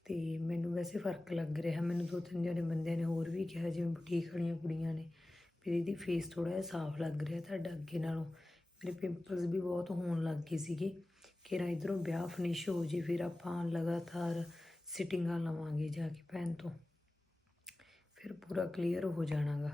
ਅਤੇ ਮੈਨੂੰ ਵੈਸੇ ਫ਼ਰਕ ਲੱਗ ਰਿਹਾ। ਮੈਨੂੰ ਦੋ ਤਿੰਨ ਜਣੇ ਬੰਦਿਆਂ ਨੇ ਹੋਰ ਵੀ ਕਿਹਾ, ਜਿਵੇਂ ਬੁਟੀਕ ਵਾਲੀਆਂ ਕੁੜੀਆਂ ਨੇ। ਵੀ ਇਹਦੀ ਫੇਸ ਥੋੜ੍ਹਾ ਜਿਹਾ ਸਾਫ਼ ਲੱਗ ਰਿਹਾ ਤੁਹਾਡਾ ਅੱਗੇ ਨਾਲੋਂ। ਮੇਰੇ ਪਿੰਪਲਸ ਵੀ ਬਹੁਤ ਹੋਣ ਲੱਗ ਗਏ ਸੀਗੇ ਕਿ ਰਾ ਇਧਰੋਂ ਵਿਆਹ ਫਿਨਿਸ਼ ਹੋ ਜੇ, ਫਿਰ ਆਪਾਂ ਲਗਾਤਾਰ ਸਿਟਿੰਗਾਂ ਲਵਾਂਗੇ ਜਾ ਕੇ ਭੈਣ ਤੋਂ। ਫਿਰ ਪੂਰਾ ਕਲੀਅਰ ਹੋ ਜਾਣਾਗਾ।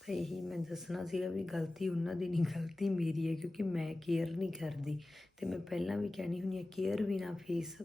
ਤਾਂ ਇਹੀ ਮੈਂ ਦੱਸਣਾ ਸੀਗਾ ਵੀ ਗਲਤੀ ਉਹਨਾਂ ਦੀ ਨਹੀਂ, ਗਲਤੀ ਮੇਰੀ ਹੈ, ਕਿਉਂਕਿ ਮੈਂ ਕੇਅਰ ਨਹੀਂ ਕਰਦੀ। ਤੇ ਮੈਂ ਪਹਿਲਾਂ ਵੀ ਕਹਿਣੀ ਹੁੰਦੀ ਹੈ ਕੇਅਰ ਵੀ ਨਾ ਫੇਸ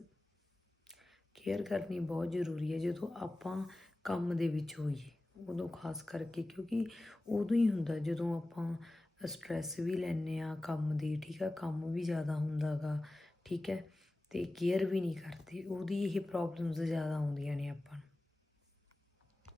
ਕੇਅਰ ਕਰਨੀ ਬਹੁਤ ਜ਼ਰੂਰੀ ਹੈ ਜਦੋਂ ਆਪਾਂ ਕੰਮ ਦੇ ਵਿੱਚ ਹੋਈਏ, ਉਦੋਂ ਖਾਸ ਕਰਕੇ ਕਿਉਂਕਿ ਉਦੋਂ ਹੀ ਹੁੰਦਾ ਜਦੋਂ ਆਪਾਂ ਸਟ੍ਰੈਸ ਵੀ ਲੈਂਦੇ ਆ ਕੰਮ ਦੀ, ਠੀਕ ਆ, ਕੰਮ ਵੀ ਜ਼ਿਆਦਾ ਹੁੰਦਾਗਾ ਠੀਕ ਹੈ, ਤੇ ਕੇਅਰ ਵੀ ਨਹੀਂ ਕਰਦੇ, ਉਹਦੀ ਇਹ ਪ੍ਰੋਬਲਮਸ ਜ਼ਿਆਦਾ ਆਉਂਦੀਆਂ ਨੇ ਆਪਾਂ ਨੂੰ।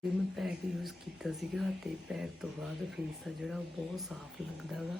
ਜੇ ਮੈਂ ਪੈਕ ਯੂਜ਼ ਕੀਤਾ ਸੀਗਾ ਤੇ ਪੈਕ ਤੋਂ ਬਾਅਦ ਫੇਸ ਦਾ ਜਿਹੜਾ ਉਹ ਬਹੁਤ ਸਾਫ਼ ਲੱਗਦਾ ਗਾ,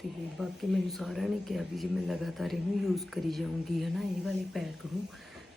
ਤੇ ਬਾਕੀ ਮੈਨੂੰ ਸਾਰਿਆਂ ਨੇ ਕਿਹਾ ਵੀ ਜੇ ਮੈਂ ਲਗਾਤਾਰ ਇਹਨੂੰ ਯੂਜ਼ ਕਰੀ ਜਾਊਂਗੀ ਹੈ ਨਾ ਇਹ ਵਾਲੇ ਪੈਕ ਨੂੰ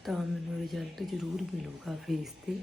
ਤਾਂ ਮੈਨੂੰ ਰਿਜ਼ਲਟ ਜ਼ਰੂਰ ਮਿਲੂਗਾ ਫੇਸ ਤੇ।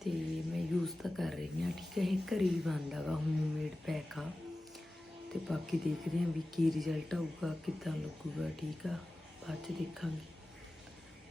ਤੇ ਮੈਂ ਯੂਜ਼ ਤਾਂ ਕਰ ਰਹੀ ਹਾਂ, ਠੀਕ ਹੈ, ਇਹ ਘਰੇ ਹੀ ਬਣਦਾ ਗਾ ਹੋਮਮੇਡ ਪੈਕ ਆ। ਤੇ ਬਾਕੀ ਦੇਖਦੇ ਹਾਂ ਵੀ ਕੀ ਰਿਜ਼ਲਟ ਆਊਗਾ, ਕਿੱਦਾਂ ਲੱਗੂਗਾ, ਠੀਕ ਆ, ਬਾਅਦ ਚ ਦੇਖਾਂਗੇ।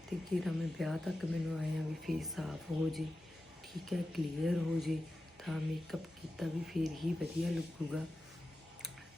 ਤੇ ਕਿਰਾ ਮੈਂ ਵਿਆਹ ਤੱਕ ਮੈਨੂੰ ਆਇਆ ਵੀ ਫੇਸ ਸਾਫ਼ ਹੋ ਜੇ, ਠੀਕ ਹੈ ਕਲੀਅਰ ਹੋ ਜੇ, ਤਾਂ ਮੇਕਅਪ ਕੀਤਾ ਵੀ ਫੇਰ ਹੀ ਵਧੀਆ ਲੱਗੂਗਾ।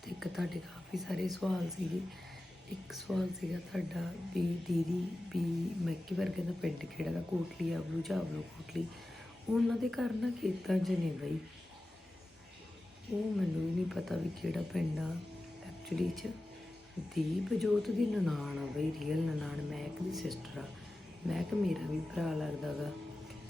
ਤੇ ਇੱਕ ਤੁਹਾਡੇ ਕਾਫੀ ਸਾਰੇ ਸਵਾਲ ਸੀਗੇ। ਇੱਕ ਸਵਾਲ ਸੀਗਾ ਤੁਹਾਡਾ ਵੀ ਦੀਦੀ, ਵੀ ਮੈਕੀ ਵਰਗੇ ਦਾ ਪਿੰਡ ਕਿਹੜਾ ਦਾ ਕੋਟਲੀ, ਆਵਲੂ ਜਾਬਲੂ ਕੋਟਲੀ? ਉਹਨਾਂ ਦੇ ਘਰ ਨਾ ਖੇਤਾਂ 'ਚ ਨੇ ਬਈ। ਉਹ ਮੈਨੂੰ ਵੀ ਨਹੀਂ ਪਤਾ ਵੀ ਕਿਹੜਾ ਪਿੰਡ ਆ। ਐਕਚੁਅਲੀ 'ਚ ਦੀਪ ਜੋਤ ਦੀ ਨਨਾਣ ਆ ਬਈ ਰੀਅਲ ਨਨਾਣ ਮਹਿਕ ਦੀ ਸਿਸਟਰ ਆ। ਮਹਿਕ ਮੇਰਾ ਵੀ ਭਰਾ ਲੱਗਦਾ ਗਾ।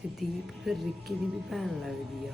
ਤੇ ਦੀਪ ਫਿਰ ਰਿੱਕੀ ਦੀ ਵੀ ਭੈਣ ਲੱਗਦੀ ਆ।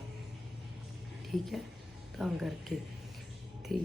ਠੀਕ ਹੈ? ਤਾਂ ਕਰਕੇ ਤੇ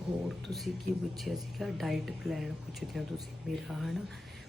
ਹੋਰ ਤੁਸੀਂ ਕੀ ਪੁੱਛਿਆ ਸੀਗਾ? ਡਾਈਟ ਪਲਾਨ ਪੁੱਛਦੇ ਹੋ ਤੁਸੀਂ ਮੇਰਾ, ਹਨਾ?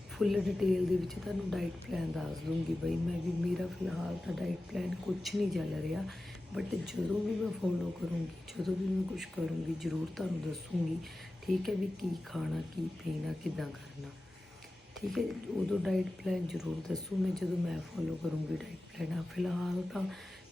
ਫੁੱਲ ਡਿਟੇਲ ਦੇ ਵਿੱਚ ਤੁਹਾਨੂੰ ਡਾਈਟ ਪਲਾਨ ਦੱਸ ਦੂੰਗੀ ਬਈ ਮੈਂ ਵੀ, ਮੇਰਾ ਫਿਲਹਾਲ ਤਾਂ ਡਾਈਟ ਪਲਾਨ ਕੁਝ ਨਹੀਂ ਚੱਲ ਰਿਹਾ। ਬਟ ਜਦੋਂ ਵੀ ਮੈਂ ਫੋਲੋ ਕਰੂੰਗੀ, ਜਦੋਂ ਵੀ ਮੈਂ ਕੁਝ ਕਰੂੰਗੀ, ਜ਼ਰੂਰ ਤੁਹਾਨੂੰ ਦੱਸੂੰਗੀ, ਠੀਕ ਹੈ ਵੀ ਕੀ ਖਾਣਾ, ਕੀ ਪੀਣਾ, ਕਿੱਦਾਂ ਕਰਨਾ। ਠੀਕ ਹੈ, ਉਦੋਂ ਡਾਈਟ ਪਲਾਨ ਜ਼ਰੂਰ ਦੱਸੂ, ਮੈਂ ਜਦੋਂ ਮੈਂ ਫੋਲੋ ਕਰੂੰਗੀ ਡਾਈਟ ਪਲਾਨ ਆ ਫਿਲਹਾਲ ਤਾਂ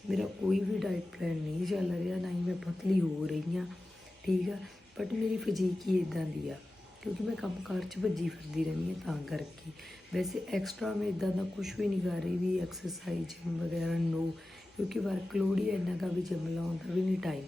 ਮੇਰਾ ਕੋਈ ਵੀ ਡਾਈਟ ਪਲਾਨ ਨਹੀਂ ਚੱਲ ਰਿਹਾ, ਨਾ ਹੀ ਮੈਂ ਪਤਲੀ ਹੋ ਰਹੀ ਹਾਂ, ਠੀਕ ਆ? ਬਟ ਮੇਰੀ ਫਿਜ਼ੀਕ ਹੀ ਇਦਾਂ ਦੀ ਆ, ਕਿਉਂਕਿ ਮੈਂ ਕੰਮਕਾਰ 'ਚ ਭੱਜੀ ਫਿਰਦੀ ਰਹਿੰਦੀ ਹਾਂ ਤਾਂ ਕਰਕੇ। ਵੈਸੇ ਐਕਸਟਰਾ ਮੈਂ ਇਦਾਂ ਦਾ ਕੁਝ ਵੀ ਨਹੀਂ ਕਰ ਰਹੀ ਵੀ ਐਕਸਰਸਾਈਜ਼ ਜਿਮ ਵਗੈਰਾ ਨੋ ਕਿਉਂਕਿ ਵਰਕਲੋਡ ਹੀ ਇੰਨਾ ਕਾ ਵੀ ਜਿਮ ਲਾਉਣ ਦਾ ਵੀ ਨਹੀਂ ਟਾਈਮ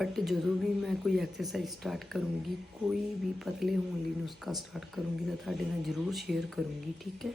ਬਟ ਜਦੋਂ ਵੀ ਮੈਂ ਕੋਈ ਐਕਸਰਸਾਈਜ਼ ਸਟਾਰਟ ਕਰੂੰਗੀ, ਕੋਈ ਵੀ ਪਤਲੇ ਹੋਣ ਲਈ ਨੁਸਖਾ ਸਟਾਰਟ ਕਰੂੰਗੀ ਤਾਂ ਤੁਹਾਡੇ ਨਾਲ ਜ਼ਰੂਰ ਸ਼ੇਅਰ ਕਰੂੰਗੀ, ਠੀਕ ਹੈ?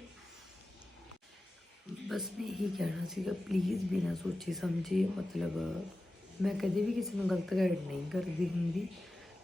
ਬਸ ਮੈਂ ਇਹੀ ਕਹਿਣਾ ਸੀਗਾ ਪਲੀਜ਼ ਬਿਨਾਂ ਸੋਚੇ ਸਮਝੇ, ਮਤਲਬ ਮੈਂ ਕਦੇ ਵੀ ਕਿਸੇ ਨੂੰ ਗਲਤ ਗਾਈਡ ਨਹੀਂ ਕਰਦੀ ਹੁੰਦੀ।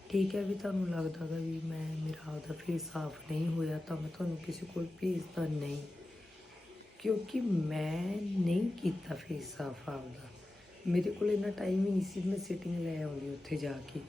ਠੀਕ ਹੈ ਵੀ ਤੁਹਾਨੂੰ ਲੱਗਦਾ ਗਾ ਵੀ ਮੈਂ, ਮੇਰਾ ਆਪਦਾ ਫੇਸ ਸਾਫ਼ ਨਹੀਂ ਹੋਇਆ ਤਾਂ ਮੈਂ ਤੁਹਾਨੂੰ ਕਿਸੇ ਕੋਲ ਭੇਜਦਾ ਨਹੀਂ। ਕਿਉਂਕਿ ਮੈਂ ਨਹੀਂ ਕੀਤਾ ਫੇਸ ਸਾਫ਼ ਆਪਦਾ। ਮੇਰੇ ਕੋਲ ਇੰਨਾ ਟਾਈਮ ਹੀ ਨਹੀਂ ਸੀ, ਮੈਂ ਸਿਟਿੰਗ ਲੈ ਆਉਂਦੀ ਉੱਥੇ ਜਾ ਕੇ।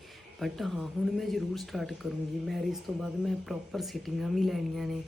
ਬਟ ਹਾਂ, ਹੁਣ ਮੈਂ ਜ਼ਰੂਰ ਸਟਾਰਟ ਕਰੂੰਗੀ। ਮੈਰਿਜ ਤੋਂ ਬਾਅਦ ਮੈਂ ਪ੍ਰੋਪਰ ਸਿਟਿੰਗਾਂ ਵੀ ਲੈਣੀਆਂ ਨੇ।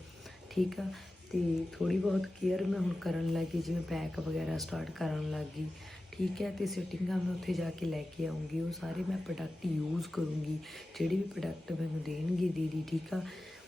ਠੀਕ ਆ? ਤੇ ਥੋੜੀ ਬਹੁਤ ਕੇਅਰ ਮੈਂ ਹੁਣ ਕਰਨ ਲੱਗੀ, ਜਿਵੇਂ ਪੈਕ ਵਗੈਰਾ ਸਟਾਰਟ ਕਰਨ ਲੱਗੀ। ਠੀਕ ਹੈ, ਤੇ ਸਿਟਿੰਗਾਂ ਮੈਂ ਉੱਥੇ ਜਾ ਕੇ ਲੈ ਕੇ ਆਉਂਗੀ। ਉਹ ਸਾਰੇ ਮੈਂ ਪ੍ਰੋਡਕਟ ਯੂਜ਼ ਕਰੂੰਗੀ। ਜਿਹੜੇ ਵੀ ਪ੍ਰੋਡਕਟ ਮੈਨੂੰ ਦੇਣਗੇ ਦੀਦੀ, ਠੀਕ ਆ?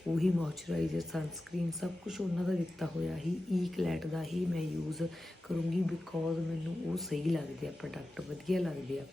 ਉਹੀ ਮੋਇਸਚਰਾਈਜ਼ਰ ਸਨਸਕ੍ਰੀਨ ਸਭ ਕੁਝ ਉਹਨਾਂ ਦਾ ਦਿੱਤਾ ਹੋਇਆ ਹੀ ਈਕਲੈਟ ਦਾ ਹੀ ਮੈਂ ਯੂਜ਼ ਕਰੂੰਗੀ ਬਿਕੋਜ਼ ਮੈਨੂੰ ਉਹ ਸਹੀ ਲੱਗਦੇ ਆ ਪ੍ਰੋਡਕਟ ਵਧੀਆ ਲੱਗਦੇ ਆ।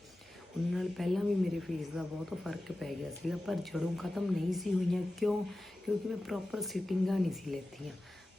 ਉਹਨਾਂ ਨਾਲ ਪਹਿਲਾਂ ਵੀ ਮੇਰੇ ਫੇਸ ਦਾ ਬਹੁਤ ਫ਼ਰਕ ਪੈ ਗਿਆ ਸੀਗਾ, ਪਰ ਜੜੋਂ ਖਤਮ ਨਹੀਂ ਸੀ ਹੋਈਆਂ, ਕਿਉਂ? ਕਿਉਂਕਿ ਮੈਂ ਪ੍ਰੋਪਰ ਸਿਟਿੰਗਾਂ ਨਹੀਂ ਸੀ ਲੈਤੀਆਂ।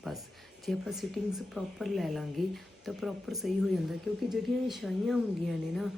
ਬਸ ਜੇ ਆਪਾਂ ਸਿਟਿੰਗਸ ਪ੍ਰੋਪਰ ਲੈ ਲਾਂਗੇ, ਤਾਂ ਪ੍ਰੋਪਰ ਸਹੀ ਹੋ ਜਾਂਦਾ, ਕਿਉਂਕਿ ਜਿਹੜੀਆਂ ਇਹ ਛਾਈਆਂ ਹੁੰਦੀਆਂ ਨੇ ਨਾ,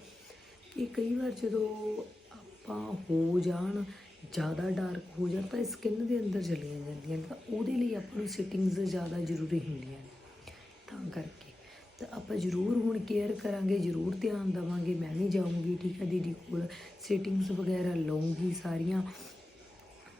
ਇਹ ਕਈ ਵਾਰ ਜਦੋਂ ਆਪਾਂ ਹੋ ਜਾਣ, ਜ਼ਿਆਦਾ ਡਾਰਕ ਹੋ ਜਾਣ, ਤਾਂ ਸਕਿਨ ਦੇ ਅੰਦਰ ਚਲੀਆਂ ਜਾਂਦੀਆਂ ਨੇ, ਤਾਂ ਉਹਦੇ ਲਈ ਆਪਾਂ ਨੂੰ ਸਿਟਿੰਗਸ ਜ਼ਿਆਦਾ ਜ਼ਰੂਰੀ ਹੁੰਦੀਆਂ ਨੇ। ਤਾਂ ਕਰਕੇ, ਤਾਂ ਆਪਾਂ ਜ਼ਰੂਰ ਹੁਣ ਕੇਅਰ ਕਰਾਂਗੇ, ਜ਼ਰੂਰ ਧਿਆਨ ਦੇਵਾਂਗੇ, ਮੈਂ ਵੀ ਜਾਊਂਗੀ, ਠੀਕ ਹੈ, ਦੀਦੀ ਕੋਲ ਸਿਟਿੰਗਸ ਵਗੈਰਾ ਲਵਾਂਗੀ ਸਾਰੀਆਂ।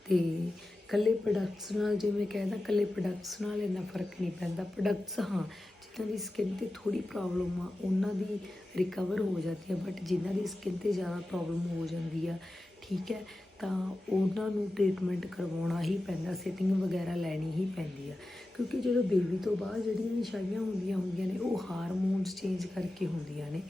ਤੇ ਕੱਲੇ ਪ੍ਰੋਡਕਟਸ ਨਾਲ ਜਿਵੇਂ ਕਹਿੰਦਾ ਕੱਲੇ ਪ੍ਰੋਡਕਟਸ ਨਾਲ ਇੰਨਾ ਫ਼ਰਕ ਨਹੀਂ ਪੈਂਦਾ। ਪ੍ਰੋਡਕਟਸ ਹਾਂ, ਜਿਨ੍ਹਾਂ ਦੀ ਸਕਿਨ ਤੇ ਥੋੜੀ ਪ੍ਰੋਬਲਮ ਆ, ਉਹਨਾਂ ਦੀ ਰਿਕਵਰ ਹੋ ਜਾਂਦੀ ਹੈ ਬਟ ਜਿਨ੍ਹਾਂ ਦੀ ਸਕਿਨ ਤੇ ਜ਼ਿਆਦਾ ਪ੍ਰੋਬਲਮ ਹੋ ਜਾਂਦੀ ਆ, ਠੀਕ ਹੈ, ਤਾਂ ਉਹਨਾਂ ਨੂੰ ਟ੍ਰੀਟਮੈਂਟ ਕਰਵਾਉਣਾ ਹੀ ਪੈਂਦਾ ਸਿਟਿੰਗ ਵਗੈਰਾ ਲੈਣੀ ਹੀ ਪੈਂਦੀ ਆ। ਕਿਉਂਕਿ ਜਦੋਂ ਬੇਬੀ ਤੋਂ ਬਾਅਦ ਜਿਹੜੀਆਂ ਨਿਸ਼ਾਨੀਆਂ ਹੁੰਦੀਆਂ ਹੁੰਦੀਆਂ ਨੇ, ਉਹ ਹਾਰਮੋਨਸ ਚੇਂਜ ਕਰਕੇ ਹੁੰਦੀਆਂ ਨੇ,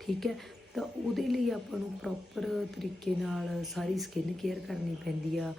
ਠੀਕ ਹੈ, ਤਾਂ ਉਹਦੇ ਲਈ ਆਪਾਂ ਨੂੰ ਪ੍ਰੋਪਰ ਤਰੀਕੇ ਨਾਲ ਸਾਰੀ ਸਕਿਨ ਕੇਅਰ ਕਰਨੀ ਪੈਂਦੀ ਆ।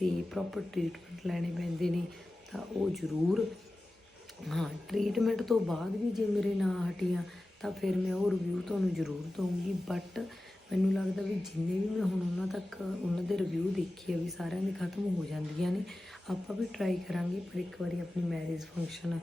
ਤੇ ਪ੍ਰੋਪਰ ਟ੍ਰੀਟਮੈਂਟ ਲੈਣੇ ਪੈਂਦੇ ਨੇ, ਤਾਂ ਉਹ ਜ਼ਰੂਰ। ਹਾਂ ਟ੍ਰੀਟਮੈਂਟ ਤੋਂ ਬਾਅਦ ਵੀ ਜੇ ਮੇਰੇ ਨਾ ਹਟੀਆਂ, ਤਾਂ ਫਿਰ ਮੈਂ ਉਹ ਰਿਵਿਊ ਤੁਹਾਨੂੰ ਜ਼ਰੂਰ ਦਊਂਗੀ। ਬਟ ਮੈਨੂੰ ਲੱਗਦਾ ਵੀ ਜਿੰਨੇ ਵੀ ਮੈਂ ਹੁਣ ਉਹਨਾਂ ਤੱਕ, ਉਹਨਾਂ ਦੇ ਰਿਵਿਊ ਦੇਖੇ ਆ ਵੀ ਸਾਰਿਆਂ ਦੇ ਖਤਮ ਹੋ ਜਾਂਦੀਆਂ ਨੇ, ਆਪਾਂ ਵੀ ਟਰਾਈ ਕਰਾਂਗੇ, ਪਰ ਇੱਕ ਵਾਰੀ ਆਪਣੀ ਮੈਰਿਜ ਫੰਕਸ਼ਨ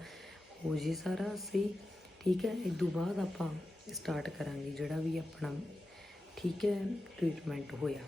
ਹੋ ਜੇ ਸਾਰਾ ਸਹੀ, ਠੀਕ ਹੈ? ਇਸ ਤੋਂ ਬਾਅਦ ਆਪਾਂ ਸਟਾਰਟ ਕਰਾਂਗੇ ਜਿਹੜਾ ਵੀ ਆਪਣਾ, ਠੀਕ ਹੈ ਟ੍ਰੀਟਮੈਂਟ ਹੋਇਆ।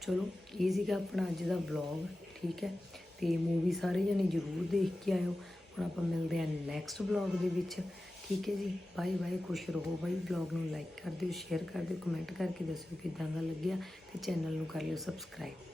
ਚਲੋ, ਇਹ ਸੀਗਾ ਆਪਣਾ ਅੱਜ ਦਾ ਵਲੌਗ ਠੀਕ ਹੈ? ਤੇ ਮੂਵੀ ਸਾਰੇ ਜਣੇ ਜ਼ਰੂਰ ਦੇਖ ਕੇ ਆਇਓ। ਹੁਣ ਆਪਾਂ ਮਿਲਦੇ ਹਾਂ ਨੈਕਸਟ ਵਲੌਗ ਦੇ ਵਿੱਚ। ਠੀਕ ਹੈ ਜੀ? ਬਾਏ ਬਾਏ ਖੁਸ਼ ਰਹੋ ਬਾਈ। ਵਲੌਗ ਨੂੰ ਲਾਈਕ ਕਰ ਦਿਓ ਸ਼ੇਅਰ ਕਰ ਦਿਓ ਕਮੈਂਟ ਕਰਕੇ ਦੱਸਿਓ ਕਿਦਾਂ ਦਾ ਲੱਗਿਆ ਤੇ ਚੈਨਲ ਨੂੰ ਕਰ ਲਿਓ ਸਬਸਕ੍ਰਾਈਬ